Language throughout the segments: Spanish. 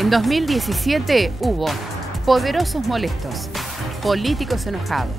En 2017 hubo poderosos molestos, políticos enojados,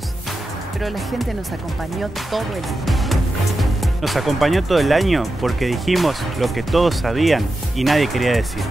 pero la gente nos acompañó todo el año. Nos acompañó todo el año porque dijimos lo que todos sabían y nadie quería decir.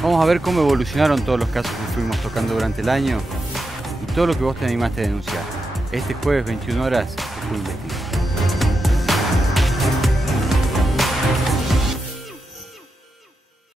Vamos a ver cómo evolucionaron todos los casos que fuimos tocando durante el año y todo lo que vos te animaste a denunciar. Este jueves 21 horas, Fue Investiga.